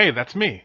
Hey, that's me.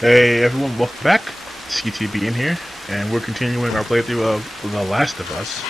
Hey everyone, welcome back. TTBN here, and we're continuing our playthrough of The Last of Us.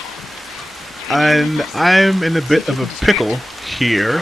And I'm in a bit of a pickle here.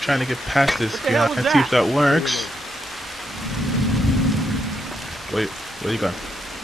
Trying to get past this guy and see if that works. Wait, where are you going?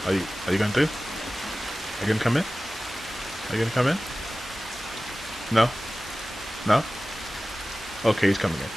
Are you are you going through? Are you gonna come in? Are you gonna come in? No? No? Okay, he's coming in.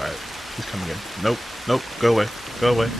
Alright, he's coming in. Nope, nope, go away, go away.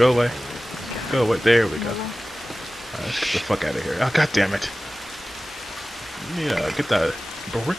Go away. Go away. There we go. Alright, let's get the fuck out of here. Oh, god damn it. Yeah, get that brick.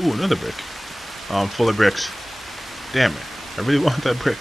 Ooh, another brick. Oh, I'm full of bricks. Damn it. I really want that brick.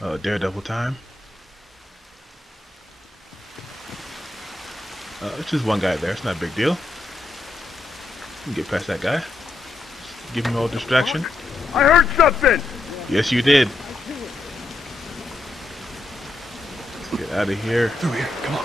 Oh, daredevil time. Uh, it's just one guy there. It's not a big deal. You can get past that guy. Give him a little distraction. I heard something! Yes, you did. Let's get out of here. Through here, come on.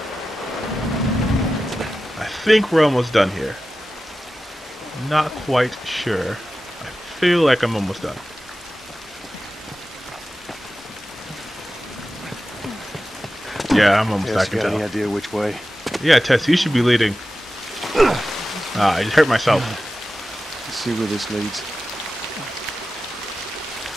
I think we're almost done here. Not quite sure. I feel like I'm almost done. Yeah, I'm almost Yes, back in got any idea which way? Yeah, Tess, you should be leading. Ah, I just hurt myself. Let's see where this leads.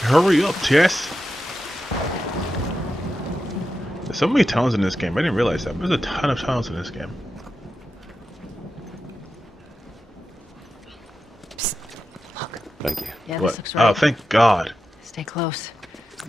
Hurry up, Tess. There's so many tunnels in this game. I didn't realize that. There's a ton of tunnels in this game. Thank you. Yeah, What? this looks right. Oh, thank God. Stay close.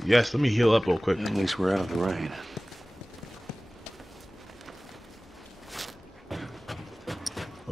Yes, let me heal up real quick. At least we're out of the rain.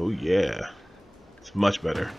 Oh yeah. It's much better.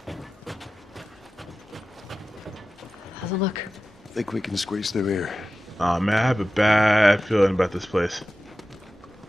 How's it look? Think we can squeeze through here. Oh man, I have a bad feeling about this place.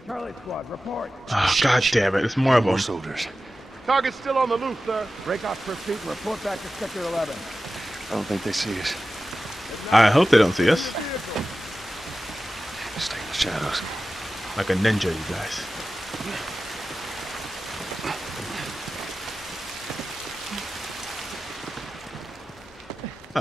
Charlie Squad, report. Oh, God damn it, it's more of them. More soldiers. Target's still on the loose, sir. Break off pursuit and report back to Sector 11. I don't think they see us. I hope they don't see us. Stay in the shadows. Like a ninja, you guys.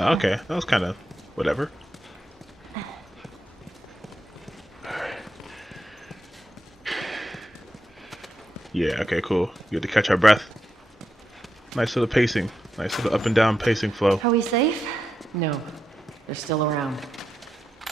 Oh, okay. That was kind of whatever. Yeah, okay, cool. You had to catch our breath. Nice little pacing. Nice little up and down pacing flow. Are we safe? No. They're still around.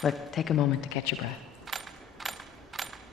But take a moment to catch your breath.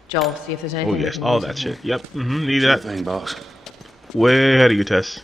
Joel, see if there's Oh, anything. we yes, all that shit. here. Yep, mm-hmm, need that. thing, boss. Way ahead of you, Tess.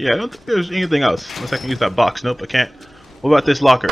Yeah, I don't think there's anything else. Unless I can use that box. Nope, I can't. What about this locker?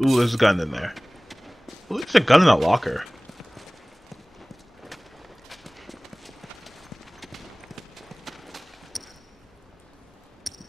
Ooh, there's a gun in there. Ooh, there's a gun in that locker.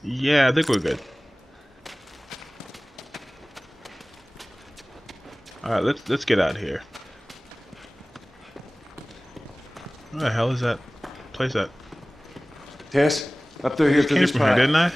Yeah, I think we're good. Alright, let's let's get out of here. Where the hell is that place at? Tess, up through here through Came this from here, pipe. didn't I?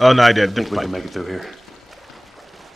Oh no, I did. I think we pipe. can make it through here.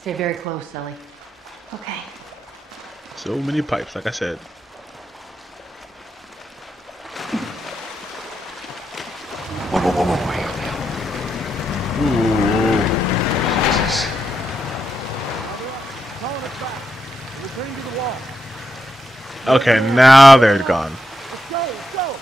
Stay very close, Sully. Okay. So many pipes, like I said. Whoa, whoa, whoa, whoa, wait. Jesus. Calling us back. Returning to the wall. Okay, now they're gone. Let's go, let's go.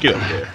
Get up there.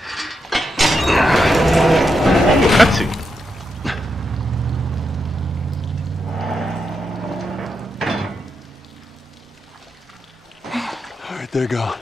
Oh, cutscene. All right, they're gone.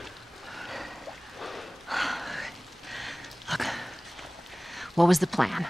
What was the plan?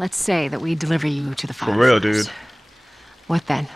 Let's say that we deliver you to the For real, dude. What then?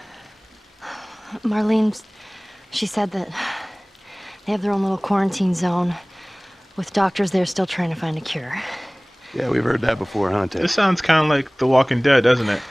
Marlene, she said that they have their own little quarantine zone with doctors there still trying to find a cure. Yeah, we've heard that before, huh, This sounds kind of like The Walking Dead, doesn't it?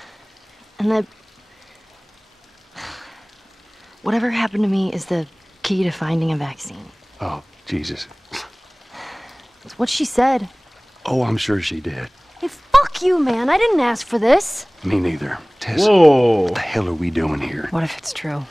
And that. Whatever happened to me is the key to finding a vaccine. Oh, Jesus. It's what she said. Oh, I'm sure she did. Hey, fuck you, man. I didn't ask for this. Me neither. Tess, Whoa. what the hell are we doing here? What if it's true?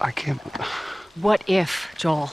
I can't. What if, Joel?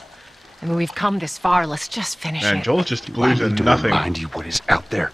I mean, we've come this far. Let's just finish Man, it. Joel just I believes need in nothing. remind you what is out there.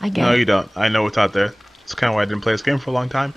I get No, it. you don't. I know what's out there. It's kind of why I didn't play this game for a long time.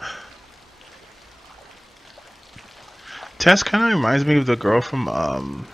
Tess kind of reminds me of the girl from um,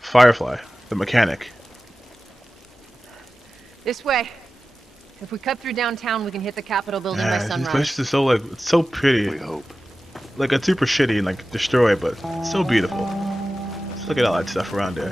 Firefly, the mechanic. This way. If we cut through downtown, we can hit the Capitol building by Yeah, this sunrise. place is so like it's so pretty. We hope. Like it's super shitty and like destroy it, but it's so beautiful. Just look at all that stuff around there.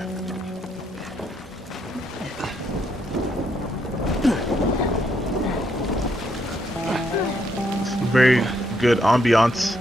Some very good ambiance.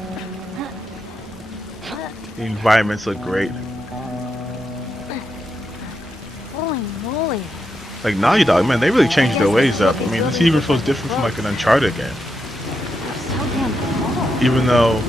The environments look great. Holy moly. Like Naughty Dog, man, they really changed their ways up. I mean, this even feels different from like an Uncharted game. They're so damn tall. Even though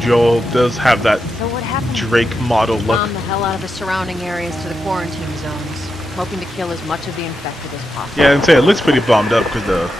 Joel does have that So what happened? Drake model look. Bomb the hell out of the surrounding areas to the quarantine zones, hoping to kill as much of the infected as possible. Yeah, and say it looks pretty bombed up because the.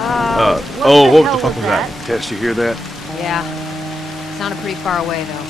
Uh, oh, what the fuck was that? Tess, you hear that? Yeah. Sounded pretty far away, though.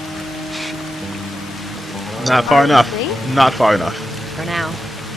Not far enough. Not far enough. For now.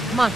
Come on.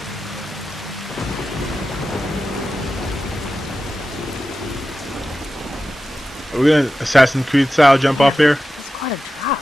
Are we gonna Assassin's Creed style jump off here? That's quite a drop.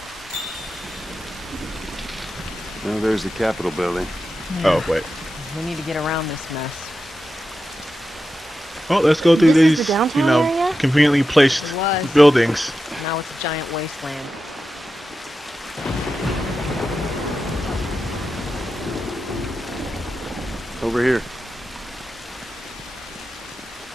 No, there's the Capitol building. Oh wait. We need to get around this mess. Well, let's go through This these, the you know, area? conveniently placed buildings. Now it's a giant wasteland. Over here.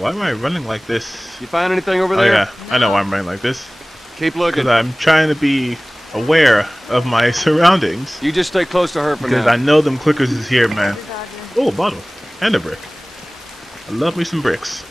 Why am I running like this? You find anything over Oh there? yeah, I know why I'm running like this. Keep looking. Because I'm trying to be aware of my surroundings. You just stay close to her for Because now. I know them clickers is here, man. Oh, a bottle. And a brick. I love me some bricks.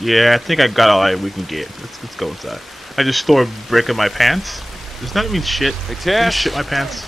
Yeah, I think I got all I we can get. Let's let's go inside. I just store a brick in my pants. Does that mean shit? Hey, Tess. shit my pants.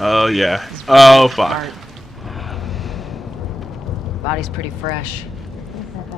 Oh yeah. Oh fuck. Art. Body's pretty fresh.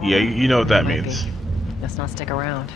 Yeah, you, you know what that means. be. Let's not stick around.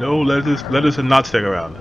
No, let us let us not stick around.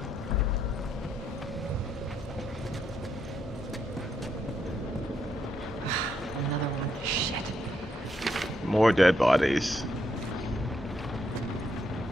Another one. Shit. More dead bodies.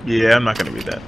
Yeah, I'm not gonna read that.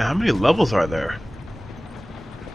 How many levels are there?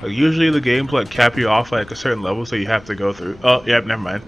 Like usually the games like cap you off like a certain level, so you have to go through. Oh, yep, never mind.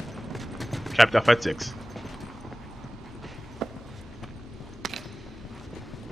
Capped off at six.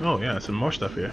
Oh yeah, some more stuff here.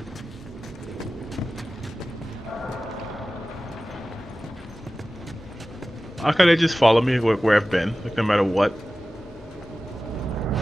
How can they just follow me where, where I've been, like no matter what?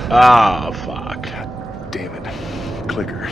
Ah, fuck. Damn it. Clicker.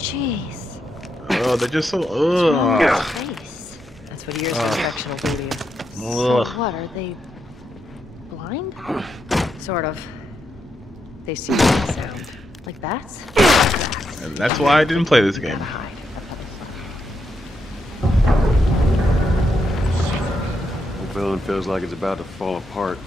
Jeez. Oh, they're just so. Ugh. Face. That's what years ah. of infection will do to you. So what, are they blind? Sort of. They see and sound. Like bats? And that's why I didn't play this game. The building feels like it's about to fall apart.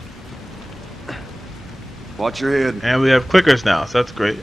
Watch your head. And we have clickers now, so that's great.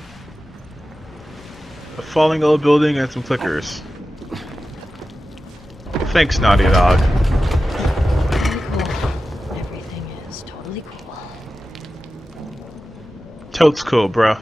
A falling old building and some clickers. Thanks, Naughty Dog. Everything is totally cool. Totes cool, bro.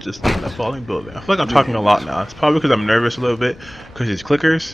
Just a falling building. I feel like I'm talking a lot now. It's probably because I'm nervous a little bit because it's clickers.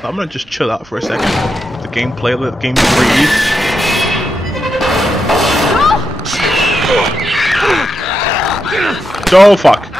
So I'm gonna just chill out for a second. The gameplay, the game breathe. Oh fuck!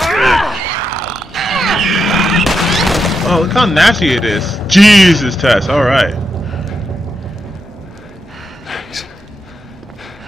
Oh, look how nasty it is. Jesus, Tess. All right.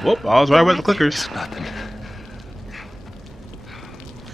Whoop, I was right with the clickers. Nothing.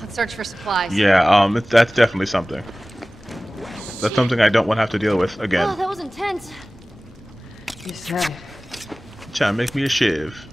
Let's search for supplies. Yeah, um, it, that's definitely something. That's something I don't want to have to deal with again. Oh, again. that was intense. You said it. Trying to make me a shiv.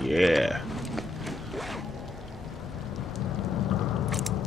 Yeah.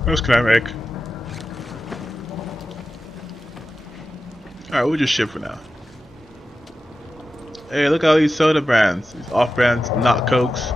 What else can I make? Alright, we'll just ship for now. Hey, look at all these soda brands. These off brands, not Cokes,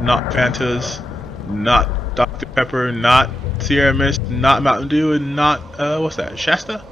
not Fantas, not Dr. Pepper, not Sierra Mist, not Mountain Dew, and not, uh, what's that? Shasta?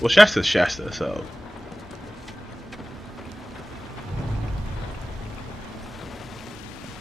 Well, Shasta's Shasta, so.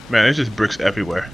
Man, there's just bricks everywhere.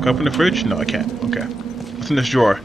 Look up in the fridge? No, I can't. Okay. What's in this drawer?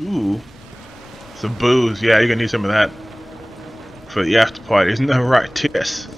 Ooh. Some booze. Yeah, you're gonna need some of that. For the after party. Isn't that right? Yes.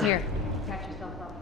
Here. Catch yourself up.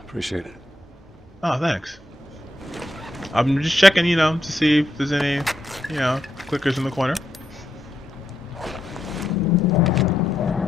Appreciate it. Oh, thanks. I'm just checking, you know, to see if there's any, you know, clickers in the corner.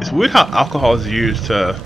It's weird how alcohol is used to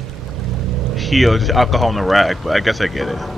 heal, just alcohol in a rag, but I guess I get it.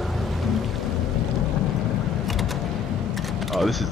Oh, this is...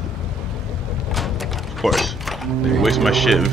Of course. They waste my shiv.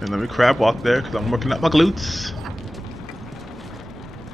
And let me crab walk there, because I'm working out my glutes.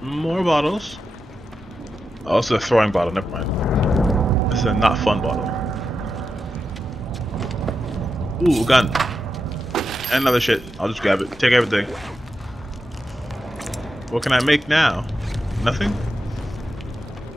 More bottles. Oh, a throwing bottle, never mind. It's a not fun bottle. Ooh, gun. And another shit. I'll just grab it. Take everything. What can I make now? Nothing?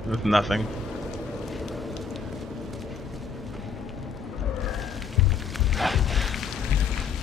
There's nothing.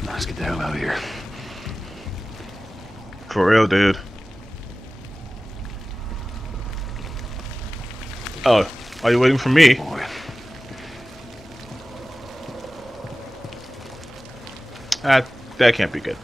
Let's get the hell out of here. For real, dude. Oh, are you waiting for me? Boy. That that can't be good.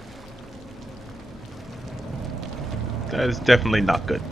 That is definitely not good.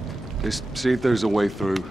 Just see if there's a way through.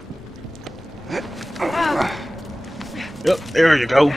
Yep, there you go.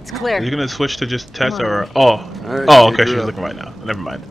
It's clear. Are you gonna switch to just test Come or oh Alright, oh okay she's up. looking right now. Never mind.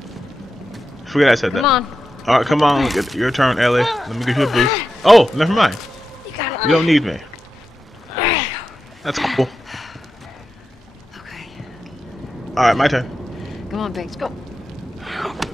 Forget I said that. Come that. on. All right, come on. Get- Your turn, Ellie. Let me give you a boost. Oh, never mind. You got it. You don't need me. That's cool. Okay. All right, my turn. Come on, Biggs. Go.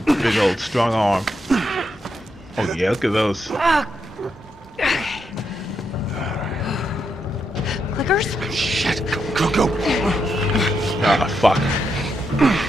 Big old strong arm. Oh yeah, look at those. Clickers? Shit. Go, go, go. Ah, fuck.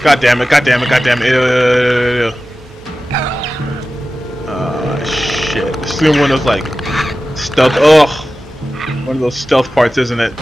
God damn it, god damn it, god damn it. Ew. Ah, shit. This is one of those, like, stealth. Ugh. One of those stealth parts, isn't it?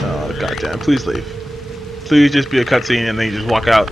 Oh, god damn. Please leave. Please just be a cutscene and then you just walk out.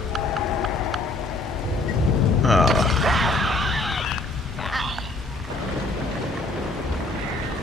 Ah.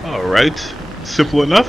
Alright. Simple enough.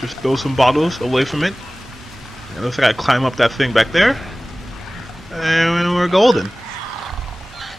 Just throw some bottles away from it. It looks like I climb up that thing back there. And we're golden.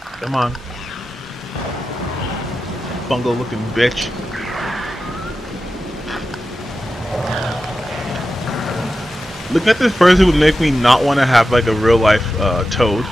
Come on. Bungle looking bitch. Looking at this person would make me not want to have like a real life uh, Toad.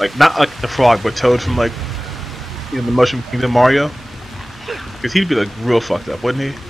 Like, not like the frog, but Toad from like, you know, the Mushroom Kingdom Mario. Because he'd be like real fucked up, wouldn't he?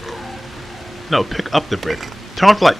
No, pick up the brick. Turn off the light.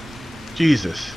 Jesus.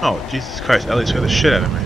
Oh, Jesus Christ. Ellie scared the shit out of me.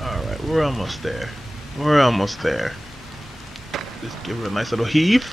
Alright, we're almost there. We're almost there. Just give her a nice little heave.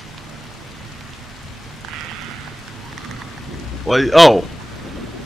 What? Oh.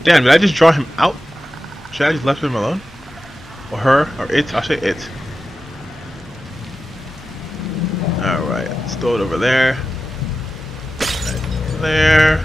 Damn, did I just draw him out? Should I just left him alone? Or her? Or it? I'll say it. Alright, let's throw it over there. Right there.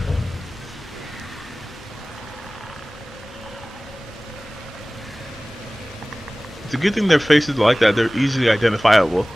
It's a good thing their faces like that, they're easily identifiable.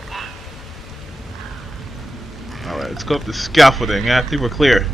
Alright, let's go up the scaffolding. I think we're clear.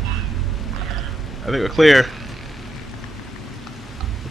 I think we're clear.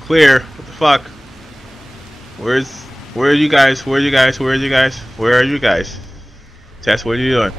Clear. What the fuck? Where's where are you guys? Where are you guys? Where are you guys? Where are you guys? Tess, what are you doing?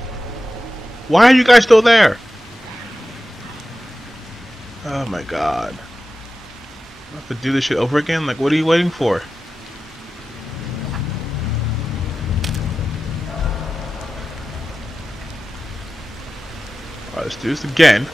Why are you guys still there? Oh my god. I have to do this shit over again? Like what are you waiting for? Alright, let's do this again.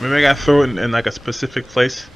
Maybe I gotta throw it in, in like a specific place.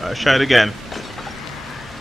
Alright, try it again.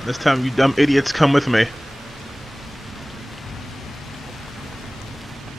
This time you dumb idiots come with me.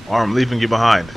Or I'm leaving you behind.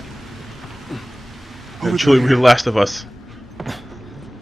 And truly we're the last of us.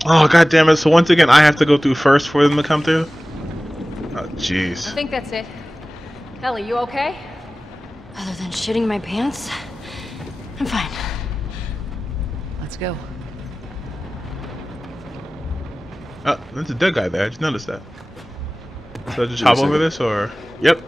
Oh god damn it, so once again I have to go through first for them to come through? Oh jeez. I think that's it. Ellie, you okay? Other than shitting my pants, I'm fine. Let's go. Oh, there's a dead guy there, I just noticed that. So I just hop over this or Yep.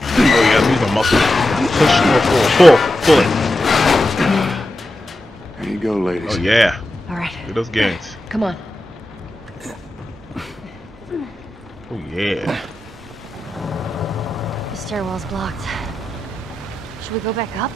Oh yeah, use my muscle. Push more pull. Pull, pull it. There you go, ladies. Oh yeah. All right, Look at those gains. come on. Oh yeah. The stairwell's blocked. Should we go back up?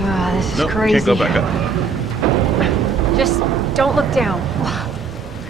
Ah, this is Nope, crazy. can't go back up. Just don't look down.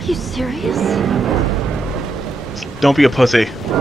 Are you serious? Don't be a pussy. I'm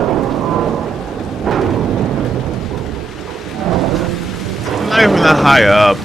not even that high up.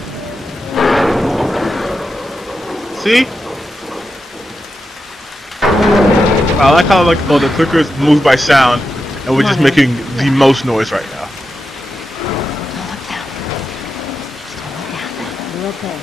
See? I like how like oh the clickers move by sound and we're just making the most noise right now. Don't look down. Just don't look down. We're okay.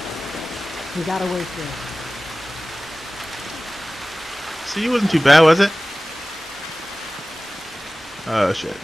We got through. See, it wasn't too bad, was it? Oh shit.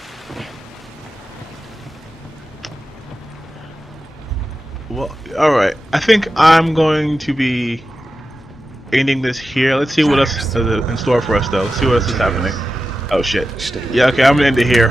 Well, alright. I think I'm going to be ending this here. Let's see what else is in store for us, though. Let's see what else is happening. Oh shit. Yeah, okay, I'm gonna end it here.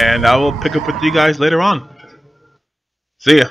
And I will pick up with you guys later on. See ya.